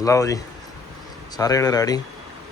ਲਓ ਜੀ, ਸਾਰੇ ਜਣੇ ਰੈਡੀ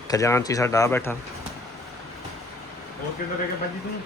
ਖਜ਼ਾਨਚੀ ਸਾਡਾ ਆ ਬੈਠਾ।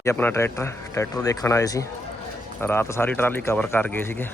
ਇਹ ਆਪਣਾ ਟਰੈਕਟਰ ਟਰੈਕਟਰ ਦੇਖਣ ਆਏ ਸੀ। ਰਾਤ ਸਾਰੀ ਟਰਾਲੀ ਕਵਰ ਕਰ ਗਏ ਸੀਗੇ।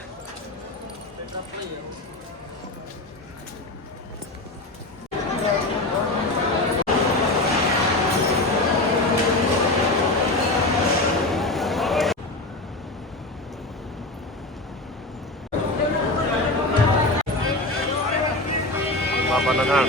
ਬਾਬਾ ਨਗਾਣ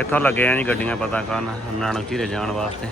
ਇੱਥੋਂ ਲੱਗੇ ਆ ਜੀ ਗੱਡੀਆਂ ਪਤਾ ਕਰਨ, ਨਾਨਕ ਝੀਰੇ ਜਾਣ ਵਾਸਤੇ।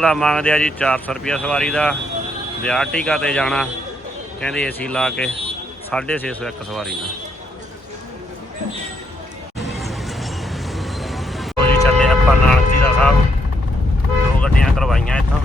ਦਾ ਮੰਗਦੇ ਆ ਜੀ 400 ਰੁਪਿਆ ਸਵਾਰੀ ਦਾ ਵਿਆਹ ਟੀਕਾ ਤੇ ਜਾਣਾ, ਕਹਿੰਦੇ ਏਸੀ ਲਾ ਕੇ 650 ਇੱਕ ਸਵਾਰੀ ਦਾ। ਜੀ, ਚੱਲੇ ਆਪਾਂ ਨਾਨਕ ਜੀ ਦਾ ਸਾਹਿਬ। ਦੋ ਗੱਡੀਆਂ ਕਰਵਾਈਆਂ ਇੱਥੋਂ,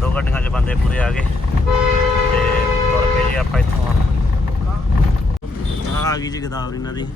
ਦੋ ਗੱਡੀਆਂ 'ਚ ਬੰਦੇ ਪੂਰੇ ਆ ਗਏ। ਤੇ ਤੁਰ ਪਏ ਜੀ ਆਪਾਂ ਇੱਥੋਂ। ਆਹ ਆ ਗਈ ਜੀ ਗਦਾਵਰੀ ਨਦੀ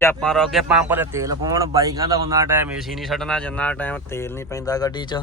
ਤੇ ਆਪਾਂ ਰੋਕ ਗਏ ਪੰਪ ਤੇ ਤੇਲ ਪਾਉਣ ਬਾਈਕਾਂ ਦਾ ਉਹਨਾਂ ਟਾਈਮ ਏਸੀ ਨਹੀਂ ਛੱਡਣਾ ਜਿੰਨਾ ਟਾਈਮ ਤੇਲ ਨਹੀਂ ਪੈਂਦਾ ਗੱਡੀ 'ਚ।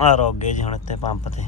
ਆ ਰੋਕ ਗਏ ਜੀ ਹੁਣ ਇੱਥੇ ਪੰਪ ਤੇ।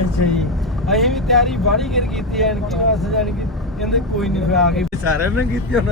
ਅੱਛਾ ਜੀ। ਅਸੀਂ ਵੀ ਤਿਆਰੀ ਬਾੜੀ ਕਰ ਕੀਤੀ ਐ ਕਿ ਜਾਣ ਕੇ ਕਹਿੰਦੇ ਕੋਈ ਨਹੀਂ ਫਿਰ ਆ ਕੇ ਸਾਰਿਆਂ ਨੇ ਕੀਤੀ ਹੁਣ।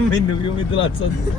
ਮੈਨੂੰ ਵੀ ਉਮੀਦ ਲੱਗ ਸਕਦੀ।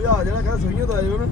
ਇਹ ਆ ਜਾਣਾ ਕਹਿੰਦਾ ਸੋਈਆਂ ਤਾਂ ਆ ਜਾਓ ਨਾ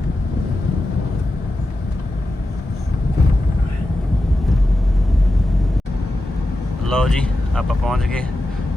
ਲਓ ਜੀ ਆਪਾਂ ਪਹੁੰਚ ਗਏ।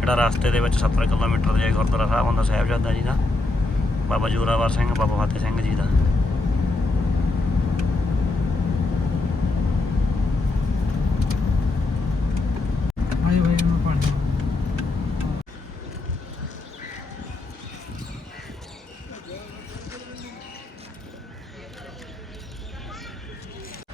ਜਿਹੜਾ ਰਸਤੇ ਦੇ ਵਿੱਚ 70 ਕਿਲੋਮੀਟਰ ਦੇ ਗੁਰਦੁਆਰਾ ਸਾਹਿਬ ਹੁੰਦਾ ਸਾਹਿਬਜ਼ਾਦਾ ਜੀ ਦਾ। ਬਾਬਾ ਜੋਰਾਵਰ ਸਿੰਘ ਬਾਬਾ ਫਤਿਹ ਸਿੰਘ ਜੀ ਦਾ।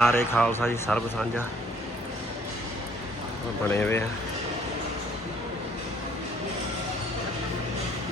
ਨਾਰੇ ਖਾਲਸਾ ਜੀ ਸਰਬ ਸਾਂਝਾ। ਬਣੇ ਹੋਏ ਆ।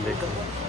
ਦੇਖੋ।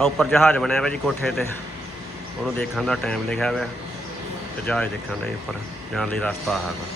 ਆ ਉੱਪਰ ਜਹਾਜ਼ ਬਣਿਆ ਹੋਇਆ ਜੀ ਕੋਠੇ ਤੇ। ਉਹਨੂੰ ਦੇਖਣ ਦਾ ਟਾਈਮ ਲਿਖਿਆ ਹੋਇਆ। ਤੇ ਜਹਾਜ਼ ਦੇਖਣ ਦਾ ਉੱਪਰ ਜਾਣ ਲਈ ਰਸਤਾ ਆਗਾ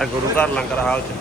ਆ ਗੁਰੂ ਘਰ ਲੰਗਰ ਹਾਲ ਚ।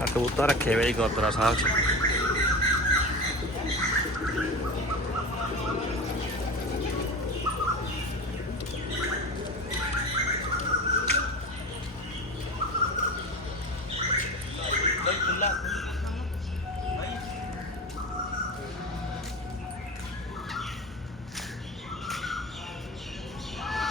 ਆ ਕਬੂਤਰ ਰੱਖੇ ਹੋਏ ਜੀ ਗੁਰਦੁਆਰਾ ਸਾਹਿਬ ਚ।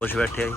ਕੁਛ ਬੈਠੇ ਆ ਜੀ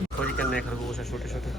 ਦੇਖੋ ਜੀ ਕਿੰਨੇ ਖਰਗੋਸ਼ ਆ ਛੋਟੇ ਛੋਟੇ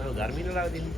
ਆਹ ਗਰਮੀ ਨਾ ਲੱਗਦੀ ਨਹੀਂ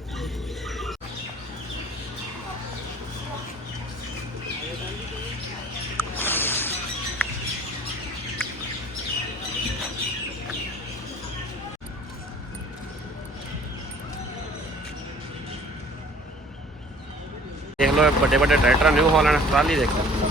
ਦੇਖ ਵੱਡੇ ਵੱਡੇ ਟਰੈਕਟਰ ਨਿਊ ਹਾਲੈਂਡ, ਟਰਾਲੀ ਦੇਖੋ।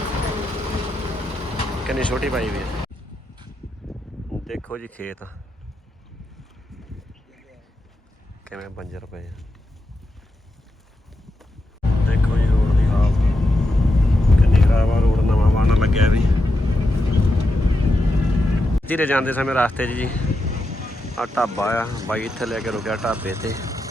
ਕਿੰਨੀ ਛੋਟੀ ਪਾਈ ਵੀ ਹੈ। ਦੇਖੋ ਜੀ ਖੇਤ। ਕਿਵੇਂ ਬੰਜਰ ਪਏ ਆ। ਦੇਖੋ ਜੀ ਰੋਡ ਦੀ ਹਾਲਤ। ਕਿੰਨੀ ਖਰਾਬ ਆ ਰੋਡ, ਨਵਾਂ ਬਣਨ ਲੱਗਿਆ ਵੀ। ਧੀਰੇ ਜਾਂਦੇ ਸਮੇਂ ਰਸਤੇ 'ਚ ਜੀ ਆ ਢਾਬਾ ਆ। ਬਾਈ ਇੱਥੇ ਲੈ ਕੇ ਰੁਕਿਆ ਢਾਬੇ ਤੇ।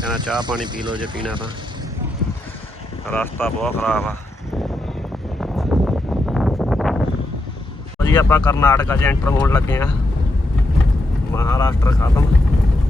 ਕਹਿੰਦਾ ਚਾਹ ਪਾਣੀ ਪੀ ਲਓ ਜੇ ਪੀਣਾ ਤਾਂ। ਰਸਤਾ ਬਹੁਤ ਖਰਾਬ ਆ। ਜੀ, ਆਪਾਂ ਕਰਨਾਟਕਾ 'ਚ ਐਂਟਰ ਹੋਣ ਲੱਗੇ ਆ। ਮਹਾਰਾਸ਼ਟਰ ਖਤਮ।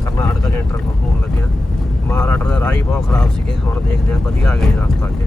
ਕਰਨਾਟਕਾ 'ਚ ਐਂਟਰ ਹੋਣ ਲੱਗਿਆ ਮਹਾਰਾਸ਼ਟਰ ਦੇ ਰਾਹ ਹੀ ਬਹੁਤ ਖਰਾਬ ਸੀਗੇ, ਹੁਣ ਦੇਖਦੇ ਆ, ਵਧੀਆ ਆ ਗਏ ਰਸਤਾ ਅੱਗੇ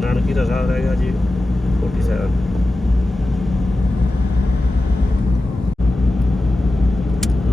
ਨਾਨਕੀ ਦਾ ਸਾਹਿਬ ਰਹਿ ਗਿਆ ਜੀ 47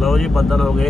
ਲਓ ਜੀ ਬੱਦਲ ਹੋ ਗਏ।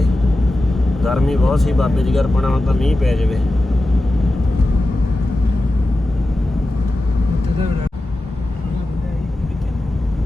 ਗਰਮੀ ਬਹੁਤ ਸੀ ਬਾਬੇ ਦੀ ਕਿਰਪਾ ਨਾਲ ਤਾਂ ਮੀਂਹ ਪੈ ਜਾਵੇ।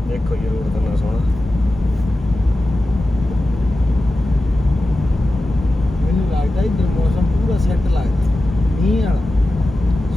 ਦੇਖੋ ਜੀ ਰੋਡ ਕਿੰਨਾ ਸੋਹਣਾ। ਮੈਨੂੰ ਲੱਗਦਾ ਇੱਧਰ ਮੌਸਮ ਪੂਰਾ ਸੈੱਟ ਲੱਗਦਾ ਮੀਂਹ ਵਾਲਾ।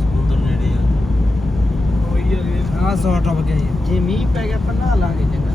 ਸਮੁੰਦਰ ਨੇੜੇ ਆ। ਉਹੀ ਅਗੇ ਹਾਂ ਸੌ ਟੱਪ ਗਿਆ ਜੇ। ਮੀਂਹ ਪੈ ਗਿਆ ਆਪਾਂ ਨਹਾ ਲਾਂਗੇ ਚੰਗਾ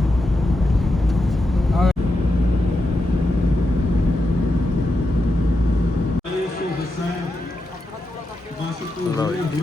ਲਓ ਜੀ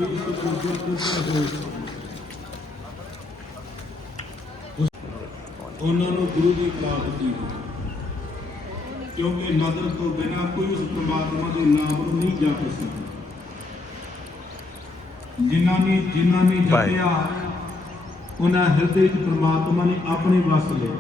ਉਹਨਾਂ ਨੂੰ ਗੁਰੂ ਦੀ ਪ੍ਰਾਪਤੀ ਹੋ ਕਿਉਂਕਿ ਨਦਰ ਤੋਂ ਬਿਨਾ ਕੋਈ ਉਸ ਪ੍ਰਮਾਤਮਾ ਦੇ ਨਾਮ ਨੂੰ ਨਹੀਂ ਜਪ ਸਕਦਾ। ਜਿਨ੍ਹਾਂ ਨੇ ਜਿਨ੍ਹਾਂ ਨੇ। ਜਪਿਆ ਉਹਨਾਂ ਹਿਰਦੇ ਵਿੱਚ ਪ੍ਰਮਾਤਮਾ ਨੇ ਆਪਣੇ ਵਸ ਲਿਆ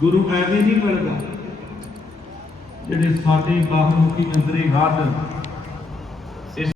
ਗੁਰੂ ਐਵੇਂ ਨਹੀਂ ਮਿਲਦਾ ਜਿਹੜੇ ਸਾਡੇ ਬਾਹਰਮੁਖੀ ਅੰਦਰੇ ਹੱਥ ਇਸ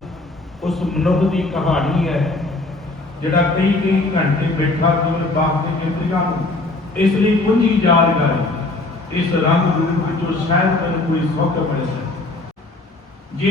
ਉਸ ਮਨੁੱਖ ਦੀ ਕਹਾਣੀ ਹੈ ਜਿਹੜਾ ਕਈ ਕਈ ਘੰਟੇ ਬੈਠਾ ਕੇਵਲ ਬਾਪ ਦੇ ਇੰਦਰੀਆਂ ਨੂੰ, ਇਸ ਲਈ ਪੁੰਜੀ ਜਾ ਰਿਹਾ ਹੈ ਇਸ ਰੰਗ ਰੂਪ ਵਿੱਚੋਂ ਸ਼ਾਇਦ ਤੈਨੂੰ ਕੋਈ ਸੁੱਖ ਮਿਲ ਸਕੇ। ਜੇ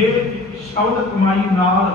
ਸ਼ਬਦ ਕਮਾਈ ਨਾਲ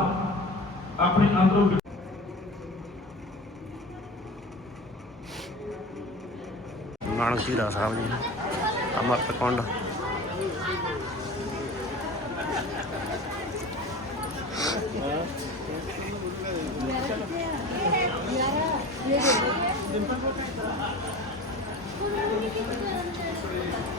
ਆਪਣੇ ਅੰਦਰੋਂ ਨਾਨਕ ਹੀਰਾ ਸਾਹਿਬ ਜੀ ਅਮਰਤ ਕੁੰਡ। ਤੇ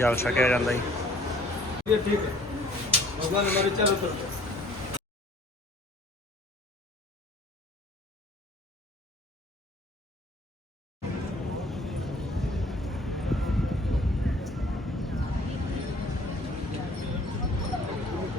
जलसा कह जाता ही ठीक है भगवान हमारे चारों तरफ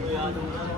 Yeah, I don't know.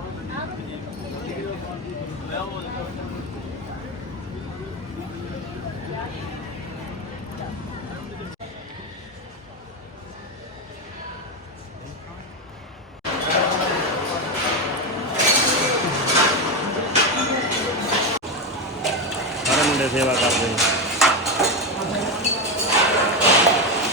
ਮੁੰਡੇ ਸੇਵਾ ਕਰਦੇ ਨੇ।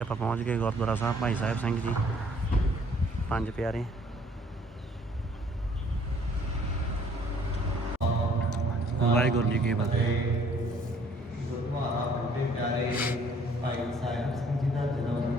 ਆਪਾਂ ਪਹੁੰਚ ਗਏ ਗੁਰਦੁਆਰਾ ਸਾਹਿਬ ਭਾਈ ਸਾਹਿਬ ਸਿੰਘ ਜੀ। ਪੰਜ ਪਿਆਰੇ। ਵਾਹਿਗੁਰੂ ਜੀ ਕੀ ਫਤਿਹ। ਗੁਰਦੁਆਰਾ ਬੰਦੇ ਪਿਆਰੇ ਭਾਈ ਸਾਹਿਬ ਸਿੰਘ ਜੀ ਦਾ ਜਨਮ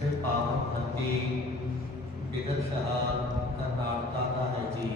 ਸੇ ਪਾਵਨ ਧਰਤੀ ਬਿਦਰ ਸ਼ਹਿਰ ਕਰਨਾਟਕਾ ਦਾ ਹੈ ਜੀ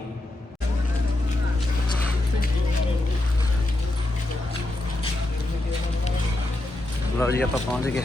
ਲਓ ਜੀ ਆਪਾਂ ਪਹੁੰਚ ਗਏ।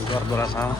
ਗੁਰਦੁਆਰਾ ਸਾਹਿਬ।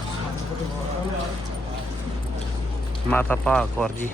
ਮਾਤਾ ਭਾਗ ਕੌਰ ਜੀ।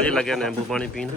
ਲਓ ਲੱਗਿਆ ਨਿੰਬੂ ਪਾਣੀ ਪੀਣ।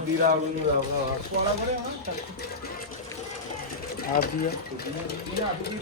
ਆਪ ਜੀ ਆ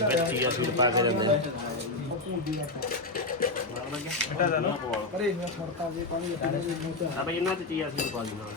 ਬੱਤੀ ਅਸੀਂ ਪਾ ਕੇ ਜਾਂਦੇ ਨੇ। ਆ ਬਈ, ਇਹਨਾਂ ਤੇ ਚੀਆ ਸੀ ਪਾ ਦੀ ਨਾਲ।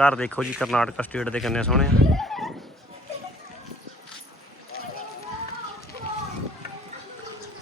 ਘਰ ਦੇਖੋ ਜੀ, ਕਰਨਾਟਕਾ ਸਟੇਟ ਦੇ ਕਿੰਨੇ ਸੋਹਣੇ ਆ।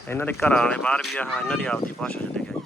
ਇਹਨਾਂ ਦੇ ਘਰਾਂ ਵਾਲੇ ਬਾਹਰ ਵੀ ਆ ਇਹਨਾਂ ਦੀ ਆਪਦੀ ਭਾਸ਼ਾ ਚ ਲਿਖਿਆ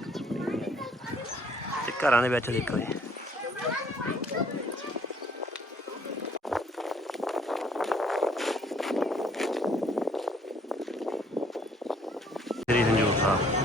ਤੇ ਘਰਾਂ ਦੇ ਵਿੱਚ ਦੇਖੋ ਜੀ। ਸ੍ਰੀ ਹੰਜੂਰ ਸਾਹਿਬ।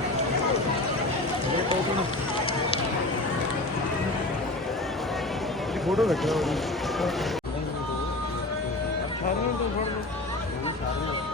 ਅੱਛਾ ਨੂੰ ਤੋਂ ਫੜ ਲਓ।